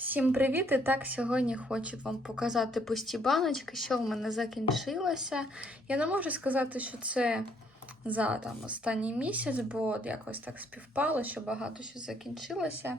Всім привіт! І так, сьогодні хочу вам показати пусті баночки, що в мене закінчилося. Я не можу сказати, що це за там, останній місяць, бо якось так співпало, що багато що закінчилося.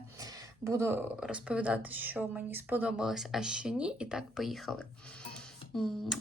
Буду розповідати, що мені сподобалось, а що ні. І так, поїхали.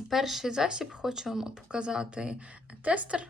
Перший засіб хочу вам показати тестер.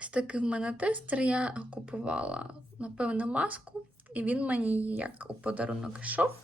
Ось такий в мене тестер. Я купувала, напевно, маску. І він мені як у подарунок йшов.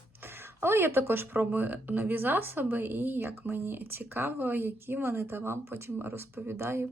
Але я також пробую нові засоби, і як мені цікаво, які вони, та вам потім розповідаю,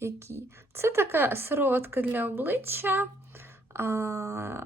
які. Це така сироватка для обличчя,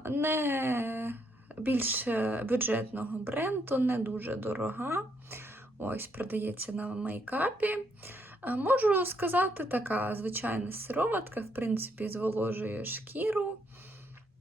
не більш бюджетного бренду, не дуже дорога. Ось, продається на мейкапі. Можу сказати, така звичайна сироватка, в принципі, зволожує шкіру.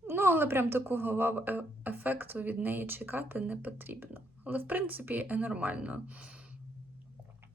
Ну, але прям такого вау-ефекту від неї чекати не потрібно. Але, в принципі, нормально.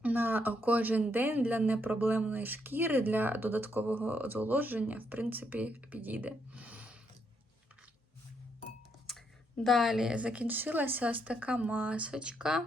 На кожен день для непроблемної шкіри, для додаткового зволоження, в принципі, підійде. Далі закінчилася ось така масочка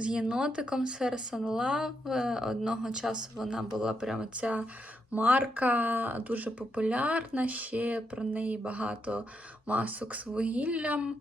з єнотиком Серсон Love. Одного часу вона була прямо ця марка дуже популярна. Ще про неї багато масок з вугіллям.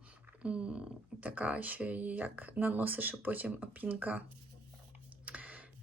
Така, що її як наносиш, і потім опінка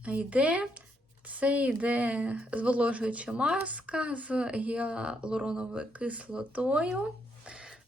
йде. Це йде зволожуюча маска з гіалуроновою кислотою.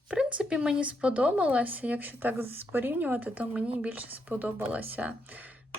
В принципі, мені сподобалося. Якщо так порівнювати, то мені більше сподобалася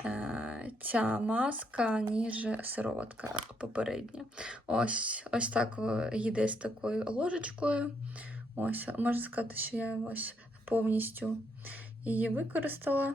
е, ця маска, ніж сироватка попередня. Ось ось так йде з такою ложечкою. Ось, Можна сказати, що я ось повністю її використала.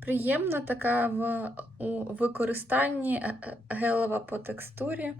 Приємна така в, у використанні гелева по текстурі.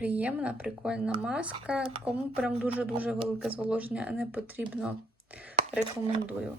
Приємна, прикольна маска. Кому прям дуже-дуже велике зволоження не потрібно, рекомендую.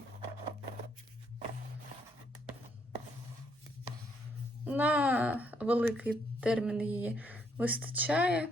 На великий термін її вистачає,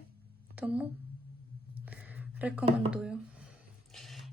тому рекомендую.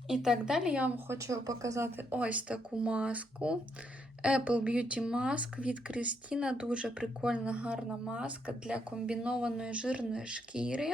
І так далі я вам хочу показати ось таку маску. Apple Beauty Mask від Крістіна. Дуже прикольна, гарна маска для комбінованої жирної шкіри.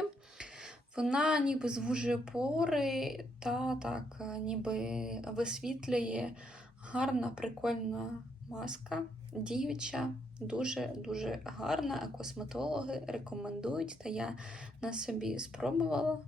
Вона ніби звужує пори та так, ніби висвітлює гарна, прикольна маска. Діюча, дуже-дуже гарна. Косметологи рекомендують, та я на собі спробувала.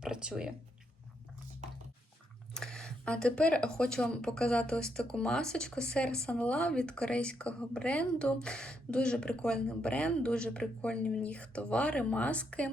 Працює. А тепер хочу вам показати ось таку масочку Sersan Love від корейського бренду. Дуже прикольний бренд, дуже прикольні в них товари, маски.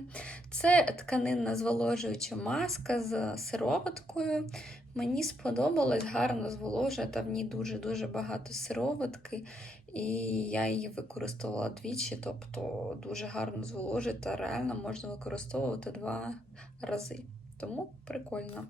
Це тканинна зволожуюча маска з сироваткою. Мені сподобалось, гарно зволожує, та в ній дуже-дуже багато сироватки. І я її використовувала двічі, тобто дуже гарно зволожує та реально можна використовувати два рази. Тому прикольно.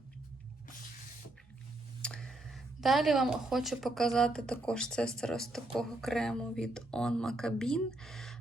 Далі вам хочу показати також цестер ось такого крему від On Macabin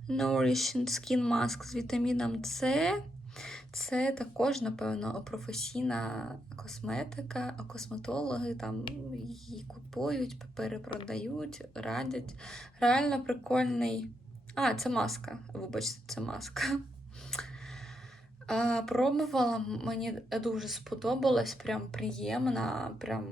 Nourishing Skin Mask з вітаміном С. Це також, напевно, професійна косметика, косметологи там її купують, перепродають, радять. Реально прикольний. А, це маска. Вибачте, це маска. Пробувала, мені дуже сподобалось, прям приємна, прям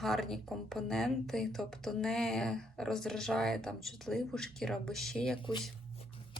гарні компоненти, тобто не розражає там чутливу шкіру або ще якусь.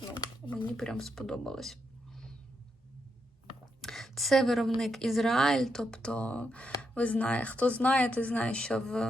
Ну, Мені прям сподобалось. Це виробник Ізраїль, тобто, ви знаєте, хто знає, той знає, що в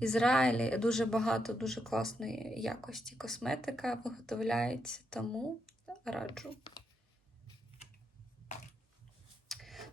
Ізраїлі дуже багато дуже класної якості косметика виготовляється, тому раджу.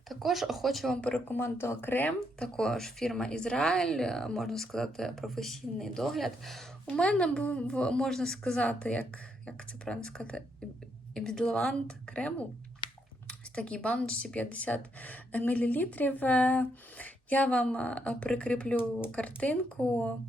Також хочу вам порекомендувати крем, також фірма Ізраїль, можна сказати, професійний догляд. У мене був, можна сказати, як як це правильно сказати, Ібідлавант крему. Ось такій баночці 50 мл. Я вам прикріплю картинку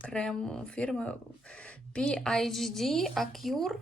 крему фірми PHD Acure.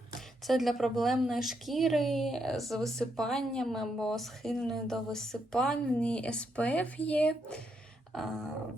Це для проблемної шкіри з висипаннями або схильною до висипань. SPF є.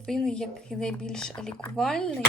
Він як іде більш лікувальний.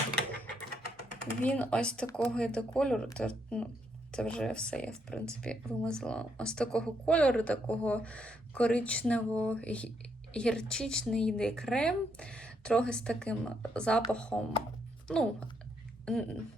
Він ось такого йде кольору. Це, ну, це вже все я, в принципі, вимазала. Ось такого кольору, такого коричневого гірчичний йде крем, трохи з таким запахом. Ну,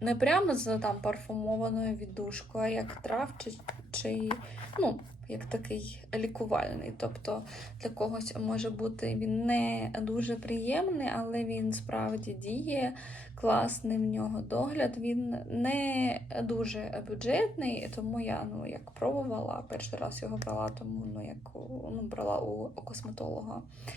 не прямо з там парфумованою віддушкою, а як трав чи, чи ну, як такий лікувальний. Тобто для когось може бути він не дуже приємний, але він справді діє класний в нього догляд. Він не дуже бюджетний, тому я ну, як пробувала, перший раз його брала, тому ну, як ну, брала у косметолога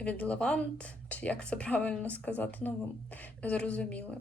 від Левант, чи як це правильно сказати, ну ви зрозуміли.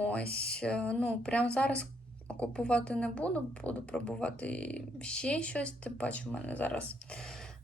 Ось, е, ну, прямо зараз купувати не буду, буду пробувати ще щось. Тим паче, в мене зараз,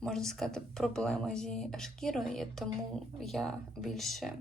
можна сказати, проблеми зі шкірою, тому я більше.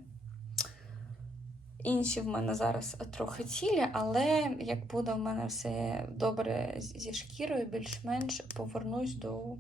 Інші в мене зараз трохи цілі, але як буде в мене все добре зі шкірою, більш-менш повернусь до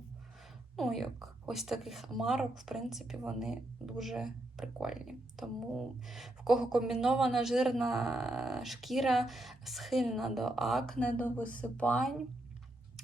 ну, як ось таких марок, в принципі, вони дуже прикольні. Тому в кого комбінована жирна шкіра схильна до акне, до висипань,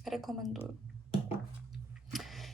рекомендую.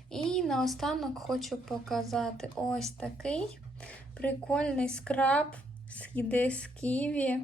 І наостанок хочу показати ось такий прикольний скраб з ківі.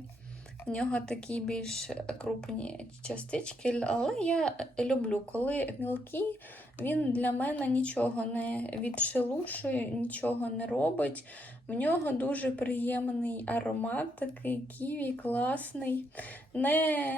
В нього такі більш крупні частички, але я люблю, коли мілкий, він для мене нічого не відшелушує, нічого не робить. В нього дуже приємний аромат, такий ківі, класний, не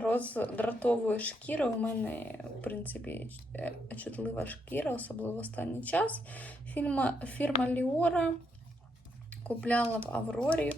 роздратовує шкіру. У мене, в принципі, чутлива шкіра, особливо останній час. Фірма, фірма Ліора купляла в Аврорі.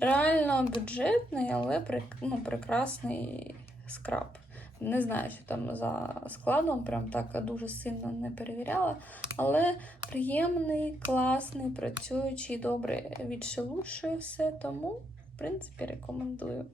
Реально бюджетний, але ну, прекрасний скраб. Не знаю, що там за складом, прям так дуже сильно не перевіряла. Але приємний, класний, працюючий, добре відшелушує все, тому, в принципі, рекомендую.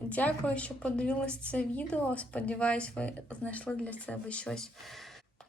Дякую, що подивились це відео. Сподіваюсь, ви знайшли для себе щось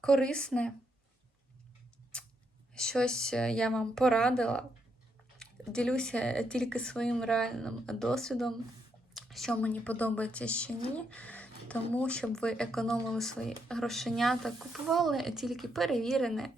корисне. Щось е, я вам порадила. Ділюся тільки своїм реальним досвідом, що мені подобається, що ні. Тому, щоб ви економили свої грошенята, купували тільки перевірене.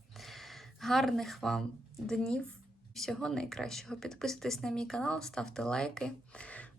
Гарних вам днів, всього найкращого. Підписуйтесь на мій канал, ставте лайки.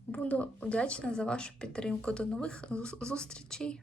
Буду вдячна за вашу підтримку. До нових зустрічей!